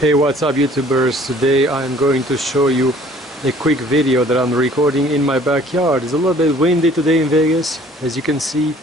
Hey what's up YouTubers? Today I'm going to show you a quick video that I'm recording in my backyard. It's a little bit windy today in Vegas as you can see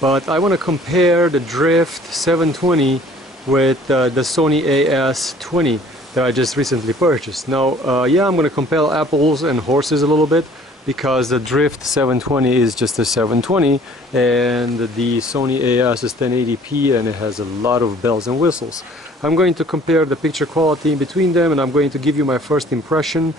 but I want to compare the Drift 720 with uh, the Sony AS20 that I just recently purchased. Now uh, yeah I'm gonna compare apples and horses a little bit because the Drift 720 is just a 720 and the Sony AS is 1080p and it has a lot of bells and whistles. I'm going to compare the picture quality in between them and I'm going to give you my first impression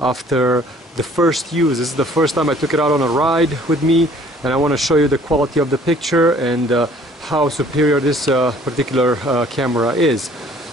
after the first use. This is the first time I took it out on a ride with me and I want to show you the quality of the picture and uh, how superior this uh, particular uh, camera is.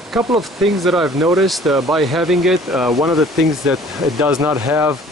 A couple of things that I've noticed uh, by having it, uh, one of the things that it does not have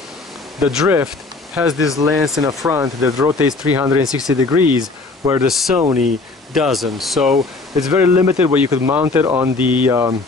the Drift has this lens in the front that rotates 360 degrees where the Sony doesn't. So it's very limited where you could mount it on the um,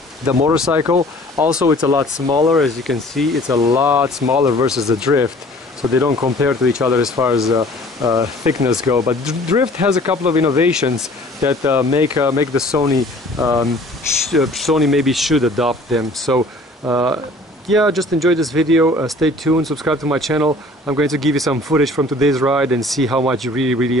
the motorcycle. Also, it's a lot smaller. As you can see, it's a lot smaller versus the Drift. So they don't compare to each other as far as uh, uh, thickness go. But Drift has a couple of innovations that uh, make uh, make the Sony um, uh, Sony maybe should adopt them. So uh, yeah, just enjoy this video. Uh, stay tuned, subscribe to my channel. I'm going to give you some footage from today's ride and see how much you really, really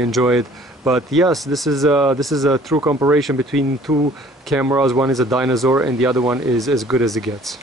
enjoy it. But yes, this is uh, this is a true comparison between two cameras. One is a dinosaur and the other one is as good as it gets.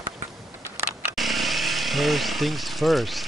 First things first.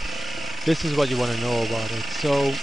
This is what you want to know about it. So,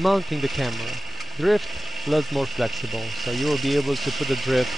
mounting the camera. Drift, less more flexible. So you will be able to put the drift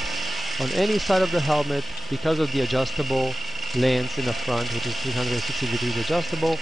on any side of the helmet because of the adjustable lens in the front which is 360 degrees adjustable.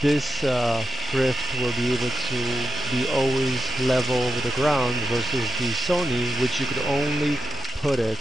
This uh, drift will be able to be always level with the ground versus the Sony which you could only put it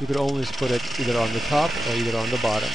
you could always put it either on the top or either on the bottom.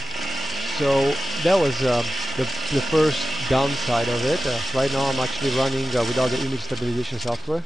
So that was uh, the, the first downside of it. Uh, right now I'm actually running uh, without the image stabilization software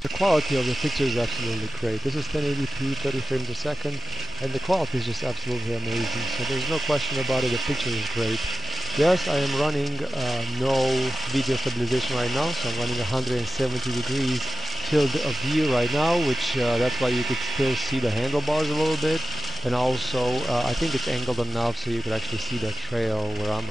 the quality of the picture is absolutely great. This is 1080p, 30 frames a second, and the quality is just absolutely amazing. So there's no question about it, the picture is great. Yes, I am running uh, no video stabilization right now, so I'm running 170 degrees field of view right now, which uh, that's why you could still see the handlebars a little bit. And also, uh, I think it's angled enough so you could actually see the trail where I'm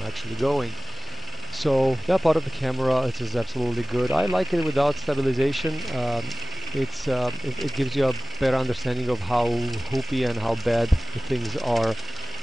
actually going. So that part of the camera it is absolutely good. I like it without stabilization. Um, it's uh, it, it, gives you a better understanding of how hoopy and how bad the things are.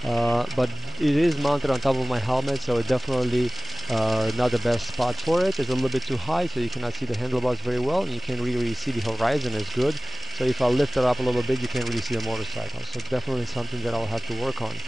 Uh, but it is mounted on top of my helmet, so it's definitely uh, not the best spot for it. It's a little bit too high, so you cannot see the handlebars very well, and you can't really, see the horizon as good. So if I lift it up a little bit, you can't really see the motorcycle. So definitely something that I'll have to work on.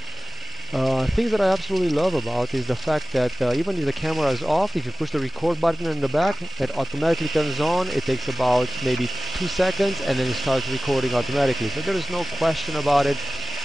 Uh, things that I absolutely love about is the fact that uh, even if the camera is off, if you push the record button in the back, it automatically turns on. It takes about maybe two seconds and then it starts recording automatically. So there is no question about it.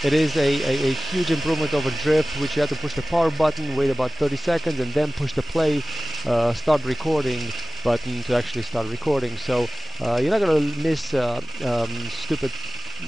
It is a, a, a, huge improvement over Drift, which you have to push the power button, wait about 30 seconds, and then push the play, uh, start recording button to actually start recording. So uh, you're not going to miss uh, um, stupid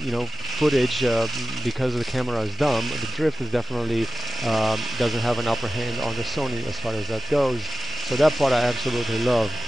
you know footage uh, because the camera is dumb the drift is definitely um, doesn't have an upper hand on the Sony as far as that goes. So that part I absolutely love.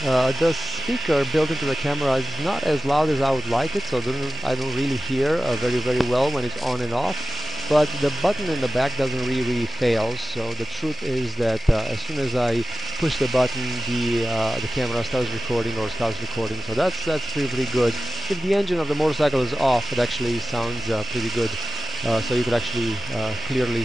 Uh, the speaker built into the camera is not as loud as I would like it so I don't really hear uh, very very well when it's on and off but the button in the back doesn't really, fail so the truth is that uh, as soon as I push the button the uh, the camera starts recording or starts recording. So that's that's pretty, pretty good. If the engine of the motorcycle is off it actually sounds uh, pretty good uh, so you could actually uh, clearly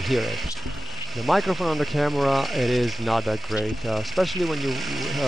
hear it. The microphone on the camera, it is not that great, uh, especially when you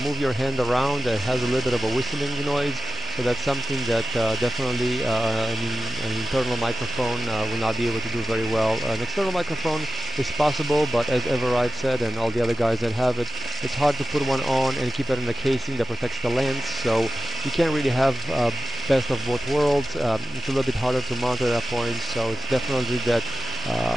move your hand around, it has a little bit of a whistling noise, so that's something that uh, definitely uh, an, an, internal microphone uh, will not be able to do very well. an external microphone is possible, but as Everride said and all the other guys that have it, it's hard to put one on and keep it in a casing that protects the lens, so you can't really have uh, best of both worlds. Um, it's a little bit harder to at that point, so it's definitely that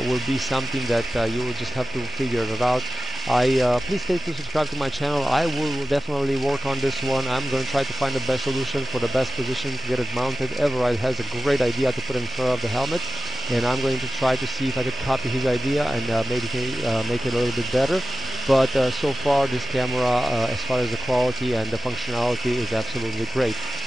will be something that you will just have to figure it out. I uh, please stay to subscribe to my channel. I will definitely work on this one. I'm going to try to find the best solution for the best position to get it mounted. Everride has a great idea to put in front of the helmet and I'm going to try to see if I could copy his idea and uh, maybe uh, make it a little bit better. But uh, so far this camera, uh, as far as the quality and the functionality, is absolutely great.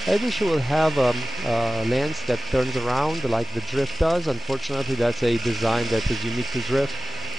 I wish you will have um, a lens that turns around like the Drift does. Unfortunately, that's a design that is unique to Drift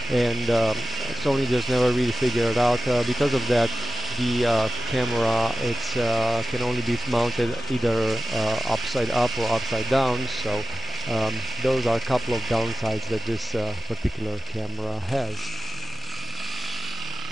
and um, Sony just never really figured it out. Uh, because of that, the uh, camera it uh, can only be mounted either uh, upside up or upside down. So um, those are a couple of downsides that this uh, particular camera has.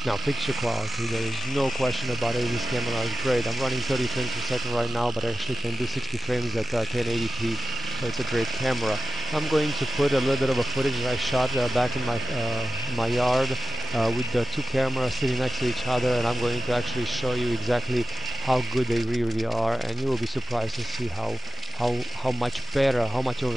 Now picture quality, there is no question about it, this camera is great. I'm running 30 frames per second right now, but I actually can do 60 frames at uh, 1080p, so it's a great camera. I'm going to put a little bit of a footage that I shot uh, back in my, uh, my yard uh, with the two cameras sitting next to each other, and I'm going to actually show you exactly how good they really are, and you will be surprised to see how how how much better, how much of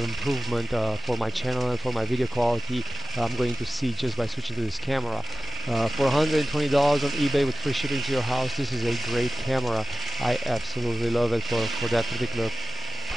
improvement uh, for my channel and for my video quality I'm going to see just by switching to this camera. Uh, for $120 on eBay with free shipping to your house, this is a great camera. I absolutely love it for, for that particular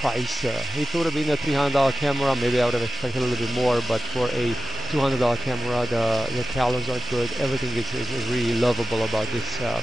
price. Uh, if it would have been a $300 camera, maybe I would have expected a little bit more, but for a $200 camera, the, the colors are good. Everything is, is really lovable about this uh,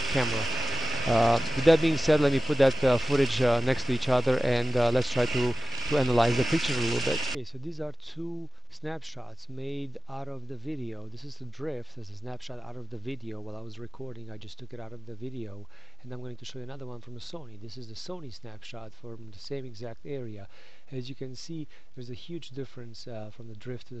camera. Uh, with that being said, let me put that uh, footage uh, next to each other and uh, let's try to, to analyze the picture a little bit. Okay, so these are two snapshots made out of the video. This is the drift, this is a snapshot out of the video. While I was recording, I just took it out of the video and I'm going to show you another one from a Sony. This is the Sony snapshot from the same exact area. As you can see, there's a huge difference uh, from the drift to the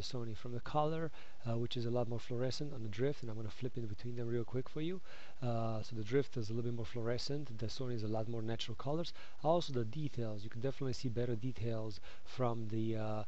Sony. From the color, uh, which is a lot more fluorescent on the drift, and I'm going to flip in between them real quick for you. Uh, so the drift is a little bit more fluorescent, the Sony is a lot more natural colors. Also the details, you can definitely see better details from the uh,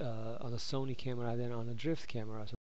uh, on a Sony camera than on a drift camera. So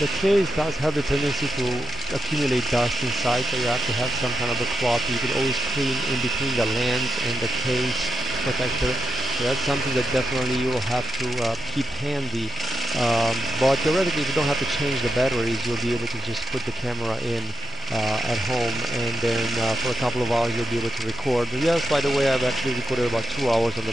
The case does have the tendency to accumulate dust inside, so you have to have some kind of a cloth. You can always clean in between the lens and the case protector. So that's something that definitely you will have to uh, keep handy. Um, but theoretically, if you don't have to change the batteries, you'll be able to just put the camera in uh, at home and then uh, for a couple of hours you'll be able to record. But yes, by the way, I've actually recorded about two hours on the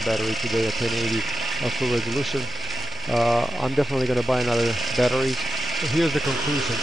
battery today at 1080 uh, full resolution. Uh, I'm definitely going to buy another battery so here's the conclusion.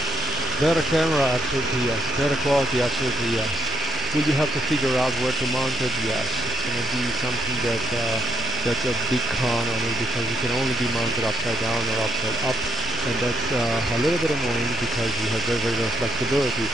Better camera, absolutely yes. Better quality, absolutely yes. Will you have to figure out where to mount it? Yes. It's going to be something that uh, that's a big con on it because it can only be mounted upside down or upside up and that's uh, a little bit annoying because you have very very little flexibility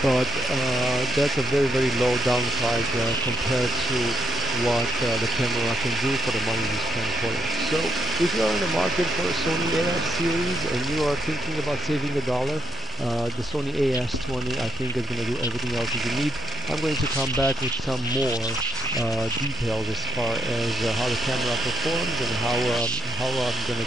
but uh, that's a very very low downside uh, compared to what uh, the camera can do for the money you spend for it. So if you are in the market for a Sony AS series and you are thinking about saving a dollar, uh, the Sony AS20 I think is going to do everything else that you need. I'm going to come back with some more uh, details as far as uh, how the camera performs and how, um, how I'm going to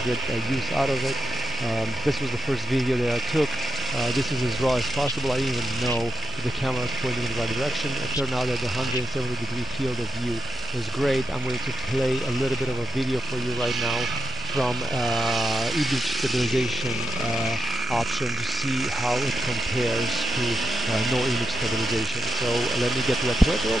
get use out of it. Um, this was the first video that I took. Uh, this is as raw as possible. I didn't even know the camera was pointing in the right direction. It turned out that the 170 degree field of view was great. I'm going to play a little bit of a video for you right now from uh, image stabilization uh, option to see how it compares to uh, no image stabilization. So let me get to that point real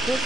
quick.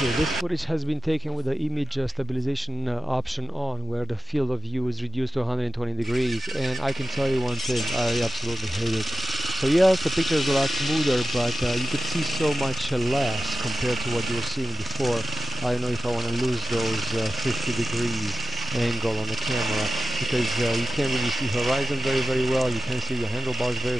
Okay, this footage has been taken with the image uh, stabilization uh, option on where the field of view is reduced to 120 degrees and I can tell you one thing, I absolutely hate it. So yes, the picture is a lot smoother but uh, you could see so much less compared to what you were seeing before. I don't know if I want to lose those uh, 50 degrees angle on the camera because uh, you can't really see horizon very very well. You can't see your handlebars very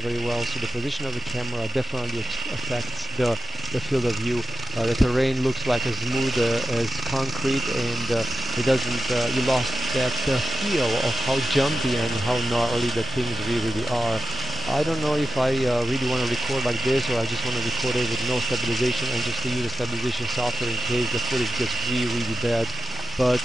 very well. So the position of the camera definitely affects the, the field of view. Uh, the terrain looks like as smooth uh, as concrete and uh, it doesn't uh, you lost that uh, feel of how jumpy and how gnarly the things really are. I don't know if I uh, really want to record like this or I just want to record it with no stabilization and just to use the stabilization software in case the footage gets really really bad but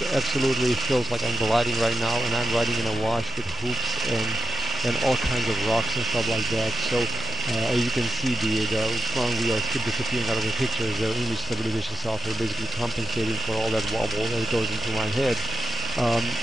absolutely it feels like I'm gliding right now and I'm riding in a wash with hoops and and all kinds of rocks and stuff like that. So uh, as you can see, the, the front wheels keep disappearing out of the pictures. The image stabilization software basically compensating for all that wobble that goes into my head. Um,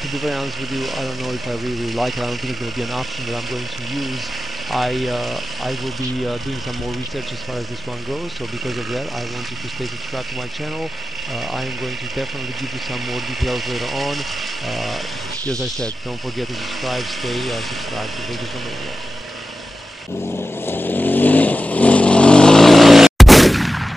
to be very honest with you, I don't know if I really, really like it. I don't think it's going to be an option that I'm going to use. I uh, I will be uh, doing some more research as far as this one goes. So because of that, I want you to stay subscribed to my channel. Uh, I am going to definitely give you some more details later on. Uh, as I said, don't forget to subscribe. Stay uh, subscribed to Vegas RoManiac.